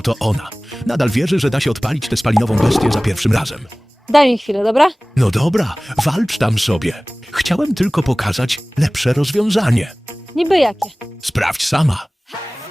oto ona. Nadal wierzy, że da się odpalić tę spalinową bestię za pierwszym razem. Daj mi chwilę, dobra? No dobra, walcz tam sobie. Chciałem tylko pokazać lepsze rozwiązanie. Niby jakie? Sprawdź sama.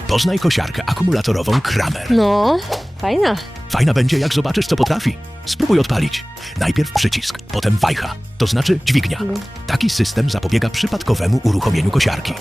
Poznaj kosiarkę akumulatorową Kramer. No, fajna. Fajna będzie, jak zobaczysz, co potrafi. Spróbuj odpalić. Najpierw przycisk, potem wajcha, to znaczy dźwignia. Taki system zapobiega przypadkowemu uruchomieniu kosiarki.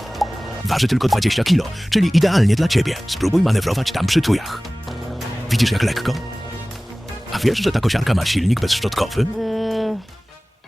Waży tylko 20 kg, czyli idealnie dla ciebie. Spróbuj manewrować tam przy tujach. Widzisz, jak lekko? A wiesz, że ta kosiarka ma silnik bezszczotkowy? Yy,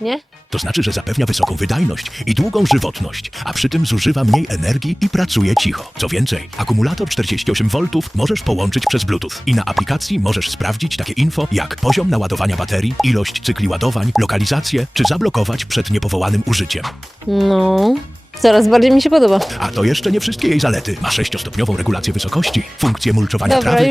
nie? To znaczy, że zapewnia wysoką wydajność i długą żywotność, a przy tym zużywa mniej energii i pracuje cicho. Co więcej, akumulator 48V możesz połączyć przez Bluetooth i na aplikacji możesz sprawdzić takie info jak poziom naładowania baterii, ilość cykli ładowań, lokalizację, czy zablokować przed niepowołanym użyciem. No, coraz bardziej mi się podoba. A to jeszcze nie wszystkie jej zalety. Ma 6-stopniową regulację wysokości, funkcję mulczowania Dobra, trawy,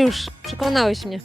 już. Przekonałeś mnie.